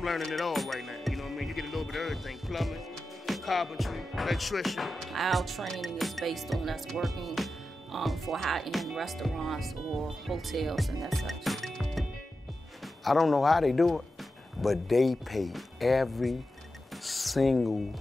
I'm learning it all right now. You know what I mean? You get a little bit of everything: plumbing, carpentry, electrician. Our training is based on us working um, for high-end restaurants or hotels and that such. I don't know how they do it, but they pay every single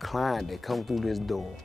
client that come through this door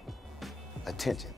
attention.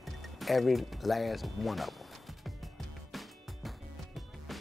Every last one of them.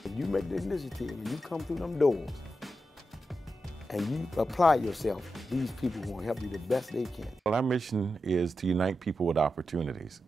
If you make the initiative and you come through them doors and you apply yourself, these people will help you the best they can. Well, our mission is to unite people with opportunities.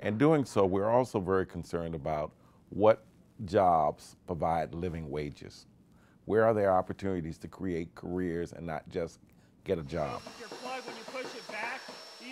And doing so, we're also very concerned about what jobs provide living wages. Where are there opportunities to create careers and not just get a job?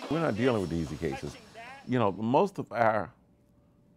We're not dealing with easy cases. You know, most of our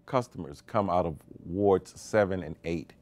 customers come out of wards seven and eight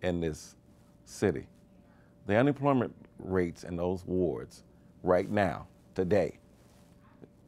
in this city. The unemployment rates in those wards right now, today,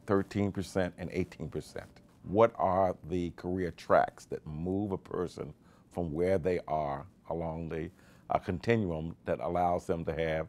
13% and 18%. What are the career tracks that move a person from where they are along the uh, continuum that allows them to have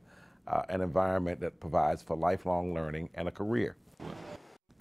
uh, an environment that provides for lifelong learning and a career?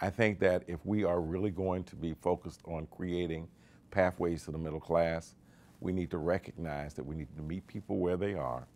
I think that if we are really going to be focused on creating pathways to the middle class, we need to recognize that we need to meet people where they are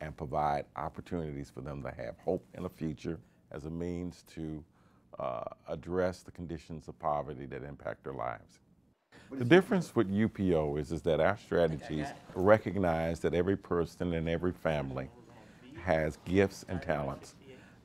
and provide opportunities for them to have hope in the future as a means to uh, address the conditions of poverty that impact their lives. The difference with UPO is, is that our strategies recognize that every person and every family has gifts and talents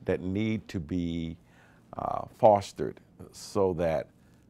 that need to be uh, fostered so that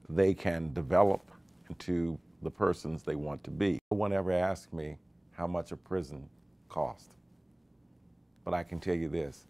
they can develop into the persons they want to be. No one ever asked me how much a prison cost. But I can tell you this,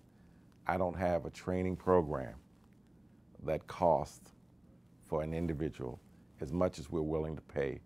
I don't have a training program that costs for an individual as much as we're willing to pay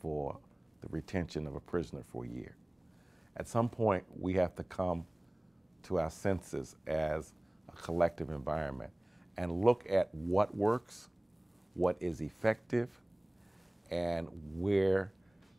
for the retention of a prisoner for a year. At some point, we have to come to our senses as a collective environment and look at what works, what is effective, and where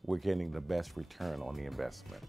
we're getting the best return on the investment.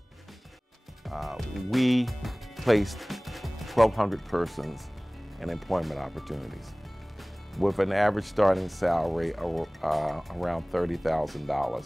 Uh, we placed 1,200 persons in employment opportunities with an average starting salary uh, around $30,000.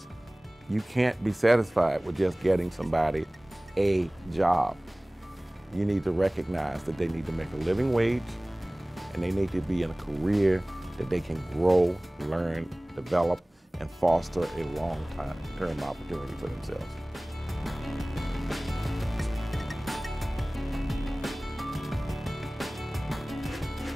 You can't be satisfied with just getting somebody a job. You need to recognize that they need to make a living wage and they need to be in a career that they can grow, learn, develop, and foster a long-term opportunity for themselves.